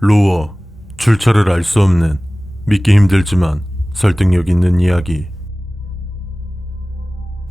로어, 출처를 알 수 없는 믿기 힘들지만 설득력 있는 이야기.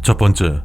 첫 번째,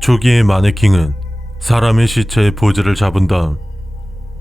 초기의 마네킹은 사람의 시체의 포즈를 잡은 다음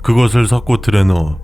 그것을 석고틀에 넣어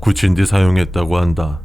굳힌 뒤 사용했다고 한다.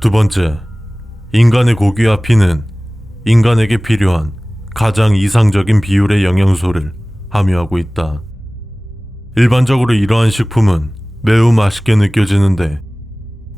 두 번째, 인간의 고기와 피는 인간에게 필요한 가장 이상적인 비율의 영양소를 함유하고 있다. 일반적으로 이러한 식품은 매우 맛있게 느껴지는데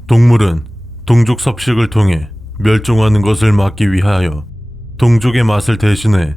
동물은 동족 섭식을 통해 멸종하는 것을 막기 위하여 동족의 맛을 대신해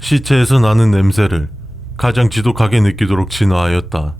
시체에서 나는 냄새를 가장 지독하게 느끼도록 진화하였다.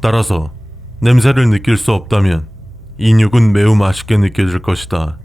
따라서 냄새를 느낄 수 없다면 인육은 매우 맛있게 느껴질 것이다.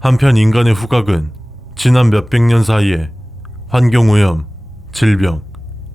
한편 인간의 후각은 지난 몇백 년 사이에 환경오염, 질병,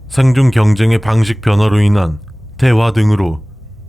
생존 경쟁의 방식 변화로 인한 대화 등으로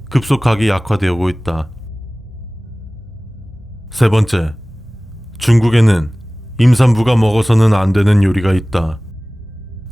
급속하게 약화되고 있다. 세 번째, 중국에는 임산부가 먹어서는 안 되는 요리가 있다.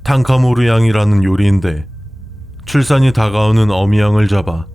탕카모르 양이라는 요리인데 출산이 다가오는 어미양을 잡아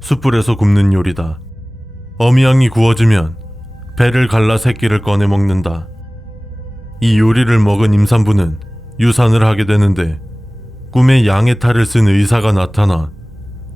숯불에서 굽는 요리다. 어미양이 구워지면 배를 갈라 새끼를 꺼내 먹는다. 이 요리를 먹은 임산부는 유산을 하게 되는데 꿈에 양의 탈을 쓴 의사가 나타나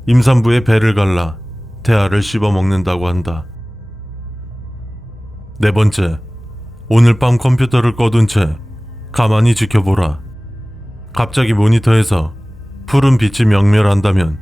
임산부의 배를 갈라 태아를 씹어 먹는다고 한다. 네 번째, 오늘 밤 컴퓨터를 꺼둔 채 가만히 지켜보라. 갑자기 모니터에서 푸른 빛이 명멸한다면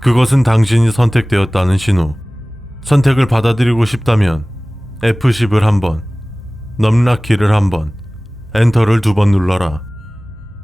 그것은 당신이 선택되었다는 신호. 선택을 받아들이고 싶다면 F10을 한 번, 넘락키를 한 번, 엔터를 두 번 눌러라.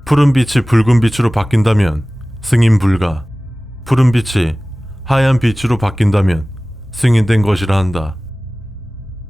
푸른 빛이 붉은 빛으로 바뀐다면 승인 불가. 푸른 빛이 하얀 빛으로 바뀐다면 승인된 것이라 한다.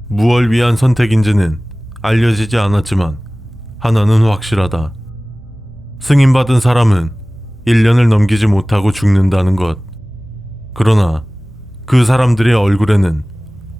무얼 위한 선택인지는 알려지지 않았지만 하나는 확실하다. 승인받은 사람은 1년을 넘기지 못하고 죽는다는 것. 그러나 그 사람들의 얼굴에는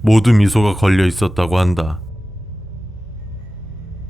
모두 미소가 걸려 있었다고 한다.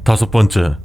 다섯 번째,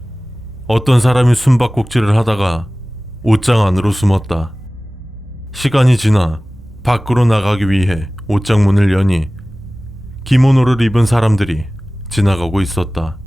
어떤 사람이 숨바꼭질을 하다가 옷장 안으로 숨었다. 시간이 지나 밖으로 나가기 위해 옷장 문을 여니 기모노를 입은 사람들이 지나가고 있었다.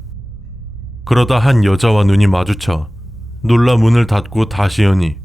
그러다 한 여자와 눈이 마주쳐 놀라 문을 닫고 다시 여니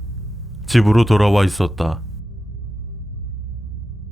집으로 돌아와 있었다.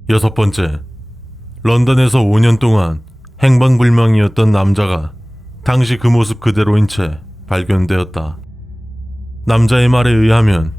여섯 번째, 런던에서 5년 동안 행방불명이었던 남자가 당시 그 모습 그대로인 채 발견되었다. 남자의 말에 의하면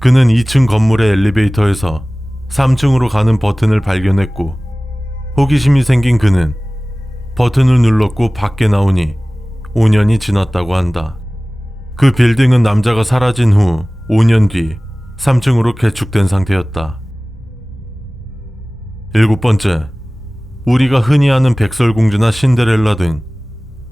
그는 2층 건물의 엘리베이터에서 3층으로 가는 버튼을 발견했고 호기심이 생긴 그는 버튼을 눌렀고 밖에 나오니 5년이 지났다고 한다. 그 빌딩은 남자가 사라진 후 5년 뒤 3층으로 개축된 상태였다. 일곱 번째, 우리가 흔히 아는 백설공주나 신데렐라 등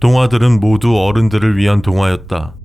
동화들은 모두 어른들을 위한 동화였다.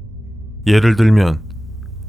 예를 들면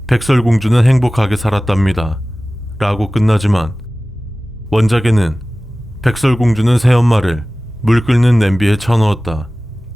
백설공주는 행복하게 살았답니다. 라고 끝나지만 원작에는 백설공주는 새엄마를 물 끓는 냄비에 쳐넣었다.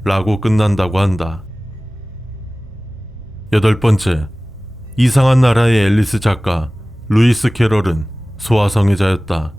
라고 끝난다고 한다. 여덟 번째, 이상한 나라의 앨리스 작가 루이스 캐럴은 소아성애자였다.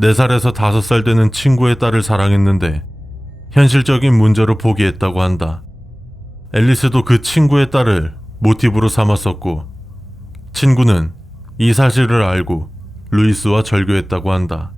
4살에서 5살 되는 친구의 딸을 사랑했는데 현실적인 문제로 포기했다고 한다. 앨리스도 그 친구의 딸을 모티브로 삼았었고 친구는 이 사실을 알고 루이스와 절교했다고 한다.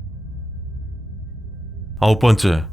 아홉 번째,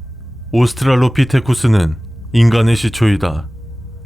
오스트랄로피테쿠스는 인간의 시초이다.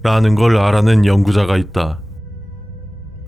라는 걸 알아낸 연구자가 있다.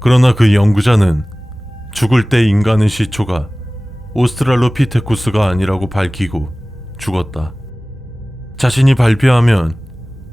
그러나 그 연구자는 죽을 때 인간의 시초가 오스트랄로피테쿠스가 아니라고 밝히고 죽었다. 자신이 발표하면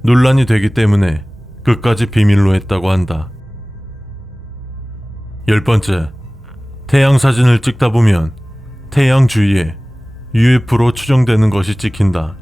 논란이 되기 때문에 끝까지 비밀로 했다고 한다. 열 번째, 태양 사진을 찍다 보면 태양 주위에 UFO로 추정되는 것이 찍힌다.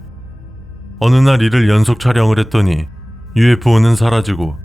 어느 날 이를 연속 촬영을 했더니 UFO는 사라지고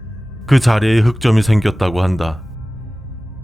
그 자리에 흑점이 생겼다고 한다.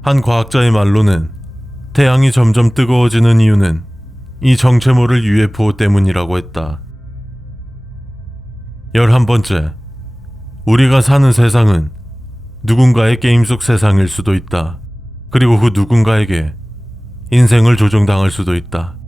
한 과학자의 말로는 태양이 점점 뜨거워지는 이유는 이 정체 모를 UFO 때문이라고 했다. 열한 번째, 우리가 사는 세상은 누군가의 게임 속 세상일 수도 있다. 그리고 그 누군가에게 인생을 조종당할 수도 있다.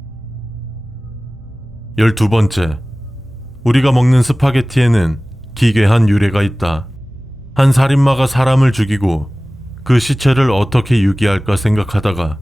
열두 번째, 우리가 먹는 스파게티에는 기괴한 유래가 있다. 한 살인마가 사람을 죽이고 그 시체를 어떻게 유기할까 생각하다가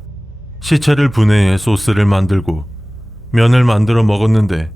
시체를 분해해 소스를 만들고 면을 만들어 먹었는데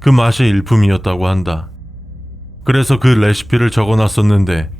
그 맛이 일품이었다고 한다. 그래서 그 레시피를 적어 놨었는데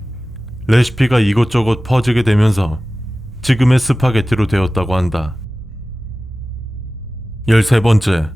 레시피가 이곳저곳 퍼지게 되면서 지금의 스파게티로 되었다고 한다. 13번째.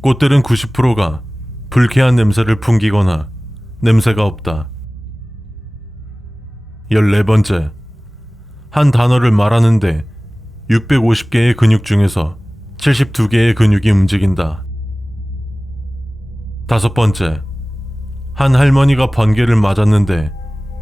꽃들은 90%가 불쾌한 냄새를 풍기거나 냄새가 없다. 14번째. 한 단어를 말하는데 650개의 근육 중에서 72개의 근육이 움직인다. 다섯 번째. 한 할머니가 번개를 맞았는데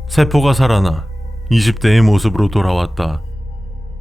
세포가 살아나 20대의 모습으로 돌아왔다.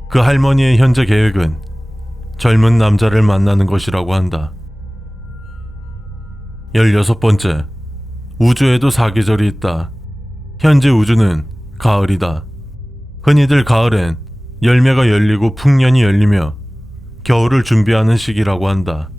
그 할머니의 현재 계획은 젊은 남자를 만나는 것이라고 한다. 16번째. 우주에도 사계절이 있다. 현재 우주는 가을이다. 흔히들 가을엔 열매가 열리고 풍년이 열리며 겨울을 준비하는 시기라고 한다.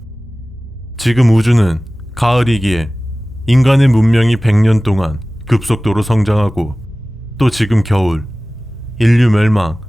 지금 우주는 가을이기에 인간의 문명이 100년 동안 급속도로 성장하고 또 지금 겨울, 인류 멸망,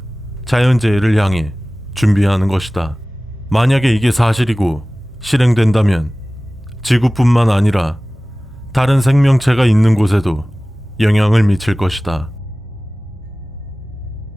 자연재해를 향해 준비하는 것이다. 만약에 이게 사실이고 실행된다면 지구뿐만 아니라 다른 생명체가 있는 곳에도 영향을 미칠 것이다.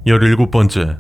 17번째.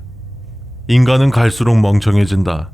인간은 갈수록 멍청해진다.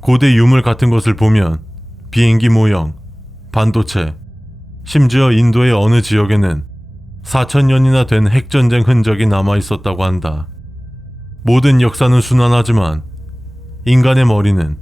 고대 유물 같은 것을 보면 비행기 모형, 반도체, 심지어 인도의 어느 지역에는 4천년이나 된 핵전쟁 흔적이 남아 있었다고 한다. 모든 역사는 순환하지만 인간의 머리는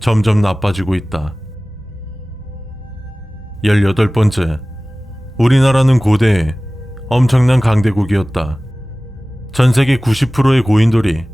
점점 나빠지고 있다. 18번째. 우리나라는 고대에 엄청난 강대국이었다. 전 세계 90%의 고인돌이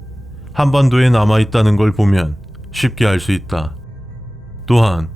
한반도에 남아 있다는 걸 보면 쉽게 알 수 있다. 또한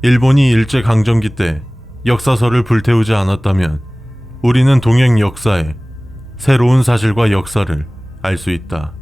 일본이 일제 강점기 때 역사서를 불태우지 않았다면 우리는 동양 역사에 새로운 사실과 역사를 알 수 있다.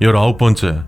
19번째.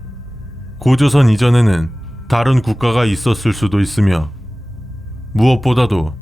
고조선 이전에는 다른 국가가 있었을 수도 있으며 무엇보다도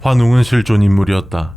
환웅은 실존 인물이었다.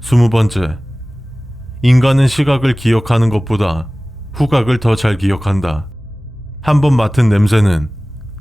20번째. 인간은 시각을 기억하는 것보다 후각을 더 잘 기억한다. 한 번 맡은 냄새는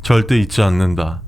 절대 잊지 않는다.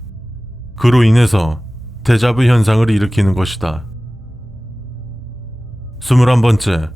그로 인해서 대자부 현상을 일으키는 것이다. 21번째.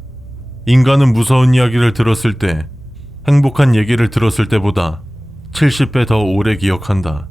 인간은 무서운 이야기를 들었을 때 행복한 얘기를 들었을 때보다 70배 더 오래 기억한다.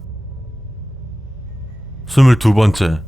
22번째.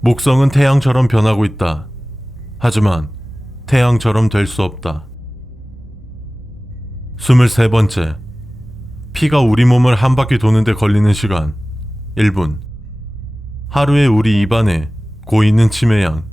목성은 태양처럼 변하고 있다. 하지만 태양처럼 될 수 없다. 23번째. 피가 우리 몸을 한 바퀴 도는데 걸리는 시간 1분. 하루에 우리 입안에 고이는 치매양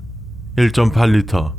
1.8리터.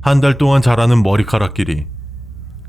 한 달 동안 자라는 머리카락 길이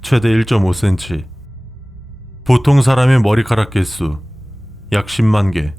최대 1.5cm. 보통 사람의 머리카락 개수 약 10만 개.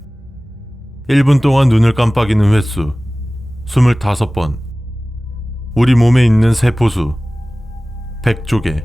1분 동안 눈을 깜빡이는 횟수 25번. 우리 몸에 있는 세포수 100조 개.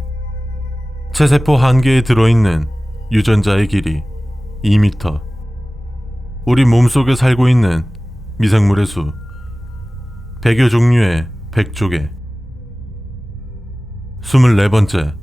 체세포 한 개에 들어있는 유전자의 길이 2m. 우리 몸속에 살고 있는 미생물의 수 100여 종류의 100조 개. 24번째.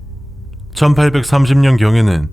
1830년 경에는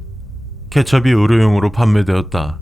케첩이 의료용으로 판매되었다.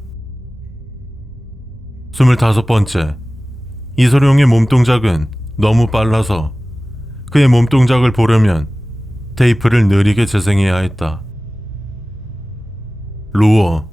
25번째. 이소룡의 몸동작은 너무 빨라서 그의 몸동작을 보려면 테이프를 느리게 재생해야 했다. 로어,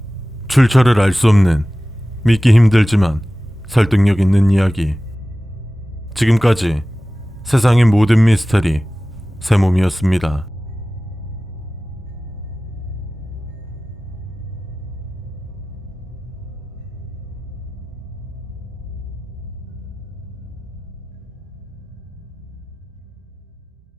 출처를 알 수 없는 믿기 힘들지만 설득력 있는 이야기. 지금까지 세상의 모든 미스터리 새 몸이었습니다.